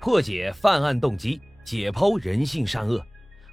破解犯案动机，解剖人性善恶。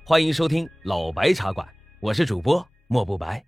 欢迎收听老白茶馆，我是主播莫不白。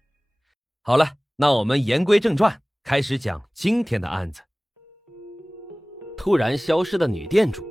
好了，那我们言归正传，开始讲今天的案子。突然消失的女店主，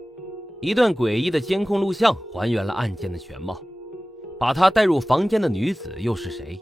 一段诡异的监控录像还原了案件的全貌。把她带入房间的女子又是谁？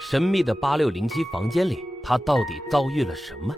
神秘的八六零七房间里，她到底遭遇了什么？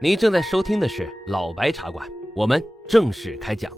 您正在收听的是老白茶馆，我们正式开讲。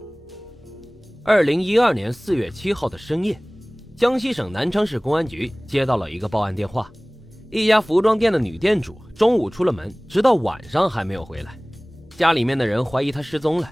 二零一二年四月七号的深夜，江西省南昌市公安局接到了一个报案电话，一家服装店的女店主中午出了门，直到晚上还没有回来，家里面的人怀疑她失踪了。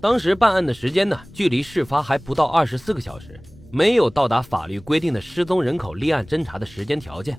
当时办案的时间呢，距离事发还不到二十四个小时。没有到达法律规定的失踪人口立案侦查的时间条件，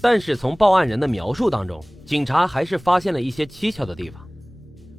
但是从报案人的描述当中，警察还是发现了一些蹊跷的地方。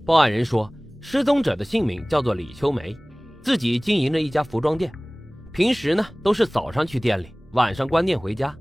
报案人说，失踪者的姓名叫做李秋梅，自己经营着一家服装店，平时呢都是早上去店里，晚上关店回家。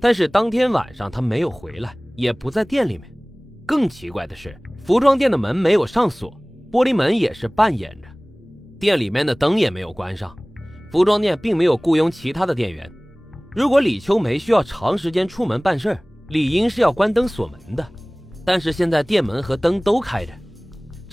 但是当天晚上她没有回来，也不在店里面。更奇怪的是，服装店的门没有上锁，玻璃门也是半掩着，店里面的灯也没有关上。服装店并没有雇佣其他的店员。如果李秋梅需要长时间出门办事，理应是要关灯锁门的。但是现在店门和灯都开着，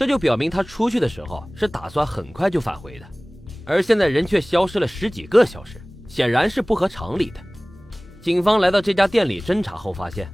这就表明他出去的时候是打算很快就返回的。而现在人却消失了十几个小时，显然是不合常理的。警方来到这家店里侦查后，发现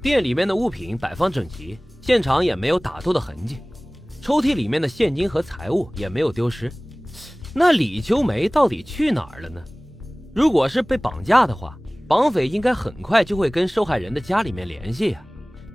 店里面的物品摆放整齐，现场也没有打斗的痕迹，抽屉里面的现金和财物也没有丢失。那李秋梅到底去哪儿了呢？如果是被绑架的话，绑匪应该很快就会跟受害人的家里面联系呀，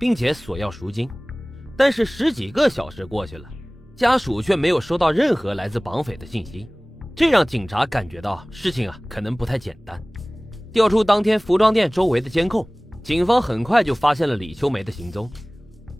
并且索要赎金。但是十几个小时过去了，家属却没有收到任何来自绑匪的信息，这让警察感觉到事情啊可能不太简单。调出当天服装店周围的监控，警方很快就发现了李秋梅的行踪。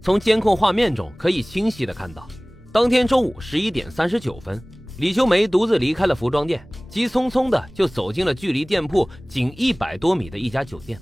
从监控画面中可以清晰的看到，当天中午十一点三十九分。李秋梅独自离开了服装店，急匆匆的就走进了距离店铺仅一百多米的一家酒店。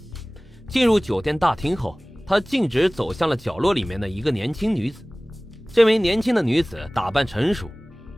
进入酒店大厅后，他径直走向了角落里面的一个年轻女子。这名年轻的女子打扮成熟，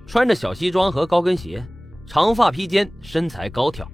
穿着小西装和高跟鞋，长发披肩，身材高挑。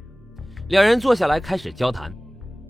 两人坐下来开始交谈。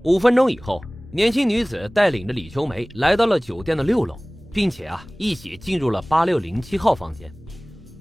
五分钟以后，年轻女子带领着李秋梅来到了酒店的六楼，并且啊一起进入了八六零七号房间。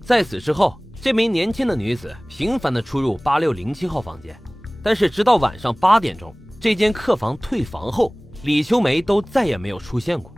在此之后。这名年轻的女子频繁地出入八六零七号房间，但是直到晚上八点钟，这间客房退房后，李秋梅都再也没有出现过。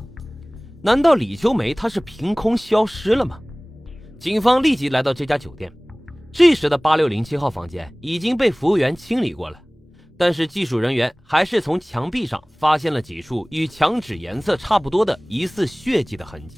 难道李秋梅她是凭空消失了吗？警方立即来到这家酒店，这时的八六零七号房间已经被服务员清理过了，但是技术人员还是从墙壁上发现了几处与墙纸颜色差不多的疑似血迹的痕迹。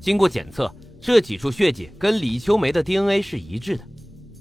经过检测。这几处血迹跟李秋梅的 DNA 是一致的，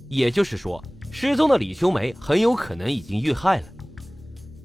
也就是说，失踪的李秋梅很有可能已经遇害了。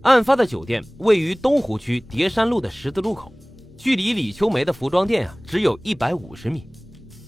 案发的酒店位于东湖区叠山路的十字路口，距离李秋梅的服装店啊只有一百五十米，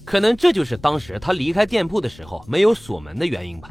可能这就是当时她离开店铺的时候没有锁门的原因吧。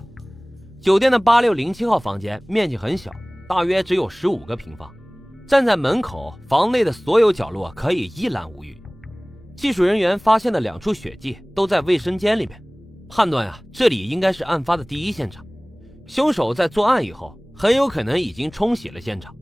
酒店的八六零七号房间面积很小，大约只有十五个平方，站在门口，房内的所有角落可以一览无余。技术人员发现的两处血迹都在卫生间里面，判断啊，这里应该是案发的第一现场。凶手在作案以后，很有可能已经冲洗了现场，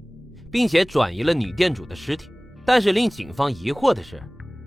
并且转移了女店主的尸体。但是令警方疑惑的是，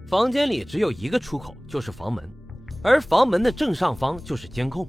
房间里只有一个出口，就是房门，而房门的正上方就是监控。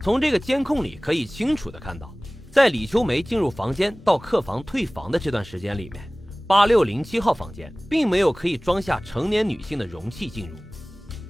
从这个监控里可以清楚的看到，在李秋梅进入房间到客房退房的这段时间里面。八六零七号房间并没有可以装下成年女性的容器进入，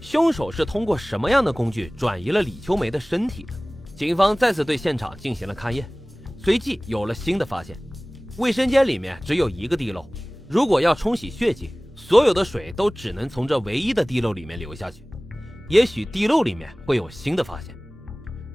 凶手是通过什么样的工具转移了李秋梅的身体呢？警方再次对现场进行了勘验，随即有了新的发现：卫生间里面只有一个地漏，如果要冲洗血迹，所有的水都只能从这唯一的地漏里面流下去。也许地漏里面会有新的发现。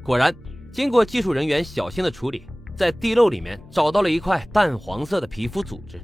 果然，经过技术人员小心的处理，在地漏里面找到了一块淡黄色的皮肤组织。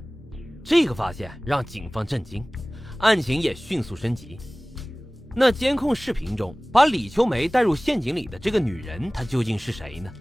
这个发现让警方震惊，案情也迅速升级。那监控视频中把李秋梅带入陷阱里的这个女人，她究竟是谁呢？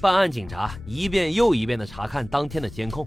办案警察一遍又一遍地查看当天的监控，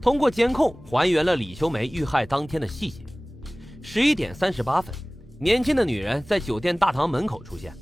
通过监控还原了李秋梅遇害当天的细节。十一点三十八分，年轻的女人在酒店大堂门口出现。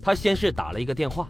她先是打了一个电话，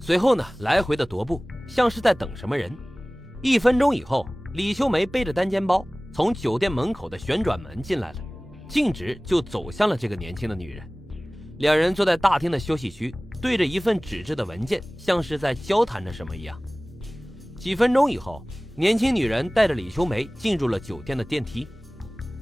随后呢来回的踱步，像是在等什么人。一分钟以后，李秋梅背着单肩包从酒店门口的旋转门进来了，径直就走向了这个年轻的女人。两人坐在大厅的休息区，对着一份纸质的文件，像是在交谈着什么一样。几分钟以后，年轻女人带着李秋梅进入了酒店的电梯，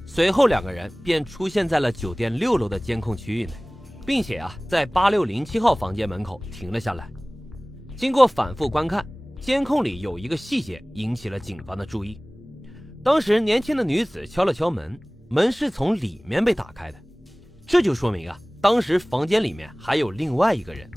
随后两个人便出现在了酒店六楼的监控区域内，并且啊，在八六零七号房间门口停了下来。经过反复观看，监控里有一个细节引起了警方的注意。当时年轻的女子敲了敲门，门是从里面被打开的，这就说明啊，当时房间里面还有另外一个人。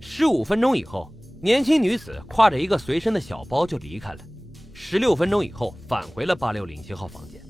十五分钟以后。年轻女子挎着一个随身的小包就离开了，十六分钟以后返回了八六零七号房间。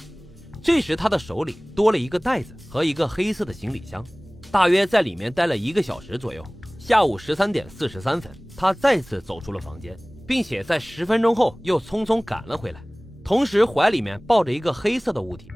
这时她的手里多了一个袋子和一个黑色的行李箱，大约在里面待了一个小时左右。下午十三点四十三分，她再次走出了房间，并且在十分钟后又匆匆赶了回来，同时怀里面抱着一个黑色的物体。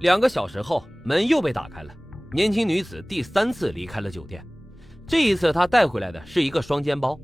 两个小时后，门又被打开了，年轻女子第三次离开了酒店。这一次她带回来的是一个双肩包。